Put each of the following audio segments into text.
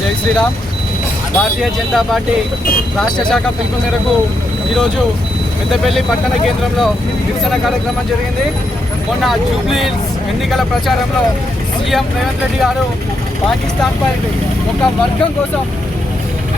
జై శ్రీరామ్. భారతీయ జనతా పార్టీ రాష్ట్ర శాఖ పిలుపు మేరకు ఈరోజు పెద్దపల్లి పట్టణ కేంద్రంలో నిరసన కార్యక్రమం జరిగింది. మొన్న జూబ్లీ ఎన్నికల ప్రచారంలో సీఎం రేవంత్ రెడ్డి గారు పాకిస్తాన్పై ఒక వర్గం కోసం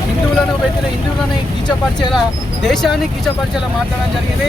హిందువులను వ్యతిరేక హిందువులను కీచపరిచేలా దేశాన్ని కీచపరిచేలా మాట్లాడడం జరిగింది.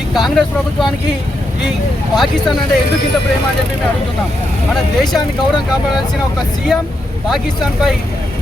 ఈ కాంగ్రెస్ ప్రభుత్వానికి ఈ పాకిస్తాన్ అంటే ఎందుకు ఇంత ప్రేమ అని చెప్పి మేము అడుగుతున్నాం. మన దేశాన్ని గౌరవం కాపాడాల్సిన ఒక సీఎం పాకిస్తాన్పై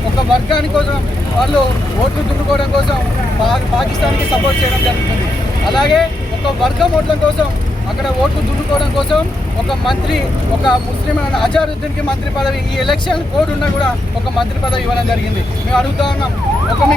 ఒక వర్గాని కోసం వాళ్ళు ఓట్లు దున్నుకోవడం కోసం పా- పాకిస్తాన్కి సపోర్ట్ చేయడం జరుగుతుంది. అలాగే ఒక వర్గం ఓట్ల కోసం అక్కడ ఓట్లు దున్నుకోవడం కోసం ఒక మంత్రి ఒక ముస్లిం అయిన అజారుద్దీన్కి మంత్రి పదవి ఈ ఎలక్షన్ కోడ్ ఉన్నా కూడా ఒక మంత్రి పదవి ఇవ్వడం జరిగింది. మేము అడుగుతా ఉన్నాం. ఒక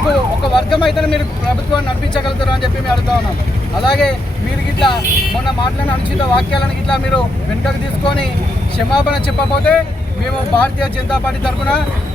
మీకు మీరు ప్రభుత్వాన్ని నడిపించగలుగుతారు అని చెప్పి మేము అడుగుతా ఉన్నాం. అలాగే మీరు ఇట్లా మొన్న మాట్లాడిన అనుచిత వాక్యాలను ఇట్లా మీరు వెనుకకు తీసుకొని క్షమాపణ చెప్పకపోతే మేము భారతీయ జనతా పార్టీ తరఫున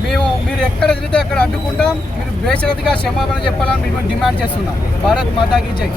మేము మీరు ఎక్కడ తిరిగితే అక్కడ అడ్డుకుంటాం మీరు బేషరతిగా క్షమాపణ చెప్పాలని మేము డిమాండ్ చేస్తున్నాం. భారత్ మాతాకి జై.